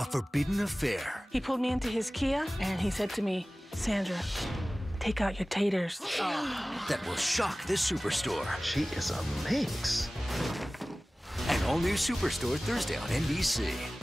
a forbidden affair. He pulled me into his Kia and he said to me, Sandra, take out your taters. that will shock this superstore. She is a minx. An all new Superstore Thursday on NBC.